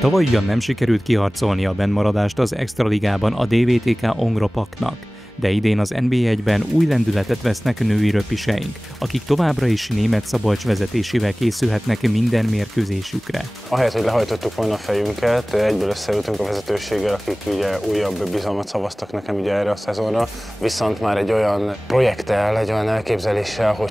Tavaly ugyan nem sikerült kiharcolni a bennmaradást az Extraligában a DVTK Ongropaknak, de idén az NB1-ben új lendületet vesznek női röpiseink, akik továbbra is német Szabolcs vezetésével készülhetnek minden mérkőzésükre. Ahelyett, hogy lehajtottuk volna a fejünket, egyből összeültünk a vezetőséggel, akik ugye újabb bizalmat szavaztak nekem ugye erre a szezonra, viszont már egy olyan projekttel, egy olyan elképzeléssel, hogy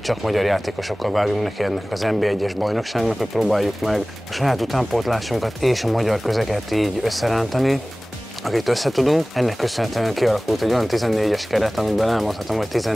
csak magyar játékosokkal vágunk neki ennek az NB1-es bajnokságnak, hogy próbáljuk meg a saját utánpótlásunkat és a magyar közeget így összerántani, akit összetudunk. Ennek köszönhetően kialakult egy olyan 14-es keret, amiben elmondhatom, hogy 10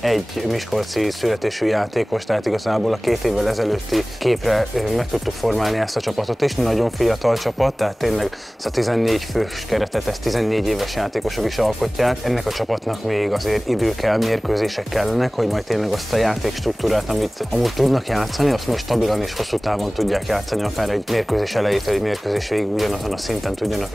egy miskolci születésű játékos, tehát igazából a két évvel ezelőtti képre meg tudtuk formálni ezt a csapatot is, nagyon fiatal csapat, tehát tényleg ez a 14 fős keretet, ezt 14 éves játékosok is alkotják. Ennek a csapatnak még azért idő kell, mérkőzések kellenek, hogy majd tényleg azt a játékstruktúrát, amit amúgy tudnak játszani, azt most stabilan és hosszú távon tudják játszani, akár egy mérkőzés elejétől egy mérkőzés végig ugyanazon a szinten tudjanak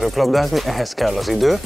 röplabdázni, ehhez kell az idő.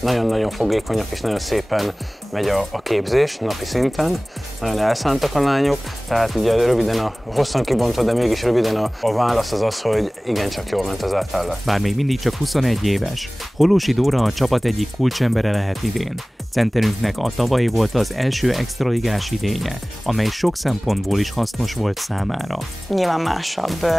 Nagyon-nagyon fogékonyak és nagyon szépen megy a, a képzés napi szinten, nagyon elszántak a lányok, tehát ugye röviden a, hosszan kibontva, de mégis röviden a, a válasz az az, hogy igencsak jól ment az átállás. Bár még mindig csak 21 éves, Holósi Dóra a csapat egyik kulcsembere lehet idén. Centerünknek a tavalyi volt az első extraligás idénye, amely sok szempontból is hasznos volt számára. Nyilván másabb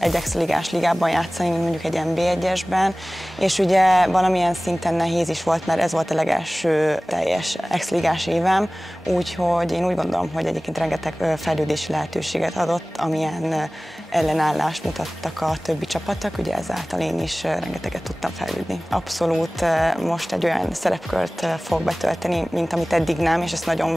egy extraligás ligában játszani, mint mondjuk egy NB1-esben, és ugye valamilyen szinten nehéz is volt, mert ez volt a legelső teljes extraligás évem, úgyhogy én úgy gondolom, hogy egyébként rengeteg fejlődési lehetőséget adott, amilyen ellenállást mutattak a többi csapatok, ugye ezáltal én is rengeteget tudtam fejlődni. Abszolút most egy olyan szerepkört fog betölteni, mint amit eddig nem, és ezt nagyon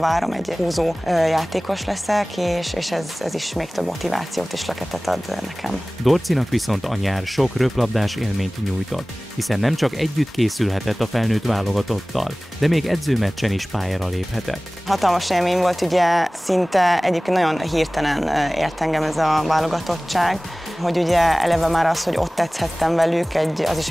várom, egy húzó játékos leszek, és, és ez, ez is még több motivációt és leketet ad nekem. Dorcinak viszont a nyár sok röplabdás élményt nyújtott, hiszen nem csak együtt készülhetett a felnőtt válogatottal, de még edzőmeccsen is pályára léphetett. Hatalmas élmény volt, ugye szinte egyébként nagyon hirtelen ért engem ez a válogatottság, hogy ugye eleve már az, hogy ott tetszhettem velük, egy, az is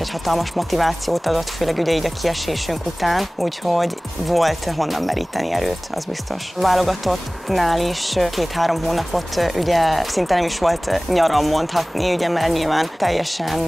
egy hatalmas motivációt adott, főleg ugye így a kiesésünk után, úgyhogy volt honnan meríteni erőt, az biztos. A válogatottnál is két-három hónapot ugye szinte nem is volt nyaram mondhatni, ugye, mert nyilván teljesen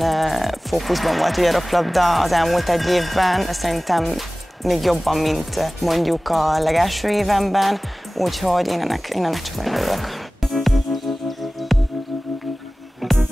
fókuszban volt ugye a röplabda az elmúlt egy évben, szerintem még jobban, mint mondjuk a legelső évemben, úgyhogy én ennek, én ennek csak nagyon örülök.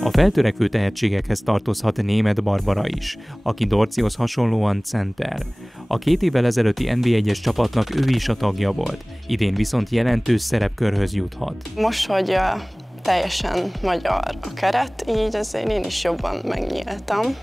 A feltörekvő tehetségekhez tartozhat német Barbara is, aki Dorcihoz hasonlóan center. A két évvel ezelőtti NB1-es csapatnak ő is a tagja volt, idén viszont jelentős szerepkörhöz juthat. Most, hogy uh, teljesen magyar a keret, így azért én is jobban megnyíltam.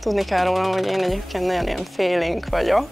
Tudni kell róla, hogy én egyébként nagyon ilyen félénk vagyok,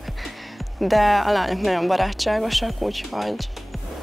de a lányok nagyon barátságosak, úgyhogy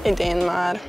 idén már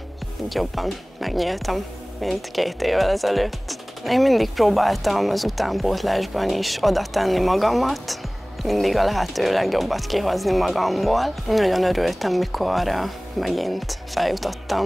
jobban megnyíltam, mint két évvel ezelőtt. Én mindig próbáltam az utánpótlásban is oda tenni magamat, mindig a lehető legjobbat kihozni magamból. Nagyon örültem, mikor megint feljutottam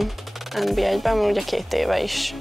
NBA-ben, mert ugye két éve is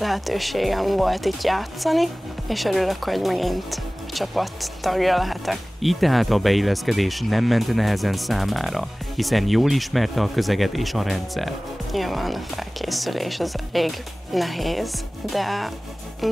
lehetőségem volt itt játszani, és örülök, hogy megint csapat tagja lehetek. Így tehát a beilleszkedés nem ment nehezen számára, hiszen jól ismerte a közeget és a rendszer. Nyilván a felkészülés az elég nehéz, de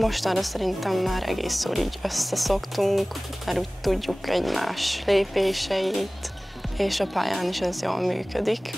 mostanra szerintem már egészszor így összeszoktunk, mert úgy tudjuk egymás lépéseit, és a pályán is ez jól működik.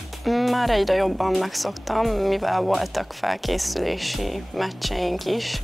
Már egyre jobban megszoktam, mivel voltak felkészülési meccseink is,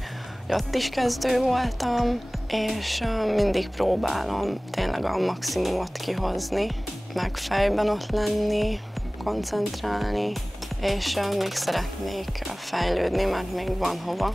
ott is kezdő voltam, és mindig próbálom tényleg a maximumot kihozni, meg fejben ott lenni, koncentrálni, és még szeretnék fejlődni, mert még van hova,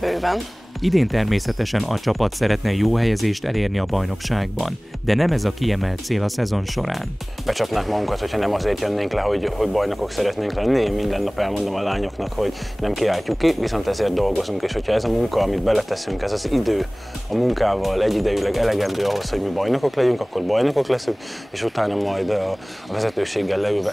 bőven. Idén természetesen a csapat szeretne jó helyezést elérni a bajnokságban, de nem ez a kiemelt cél a szezon során. Becsapnák magunkat, hogyha nem azért jönnénk le, hogy, hogy bajnokok szeretnénk lenni. Én minden nap elmondom a lányoknak, hogy nem kiáltjuk ki, viszont ezért dolgozunk, és hogyha ez a munka, amit beleteszünk, ez az idő a munkával egyidejűleg elegendő ahhoz, hogy mi bajnokok legyünk, akkor bajnokok leszünk, és utána majd a, a vezetőséggel leülve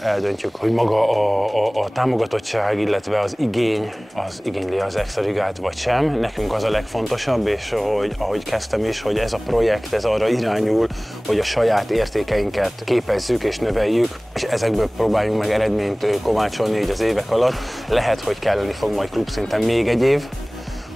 eldöntjük, hogy maga a, a, a támogatottság, illetve az igény, az igényli az extra ligát, vagy sem. Nekünk az a legfontosabb, és hogy, ahogy kezdtem is, hogy ez a projekt, ez arra irányul, hogy a saját értékeinket képezzük és növeljük, és ezekből próbáljunk meg eredményt kovácsolni így az évek alatt. Lehet, hogy kelleni fog majd klubszinten még egy év,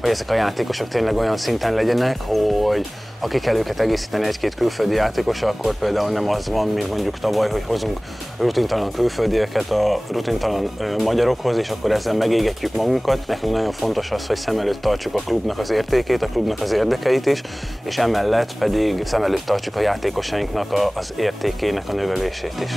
hogy ezek a játékosok tényleg olyan szinten legyenek, hogy, ki kell őket egészíteni egy-két külföldi játékos, akkor például nem az van, mint mondjuk tavaly, hogy hozunk rutintalan külföldieket a rutintalan magyarokhoz, és akkor ezzel megégetjük magunkat. Nekünk nagyon fontos az, hogy szem előtt tartsuk a klubnak az értékét, a klubnak az érdekeit is, és emellett pedig szem előtt tartsuk a játékosainknak a, az értékének a növelését is.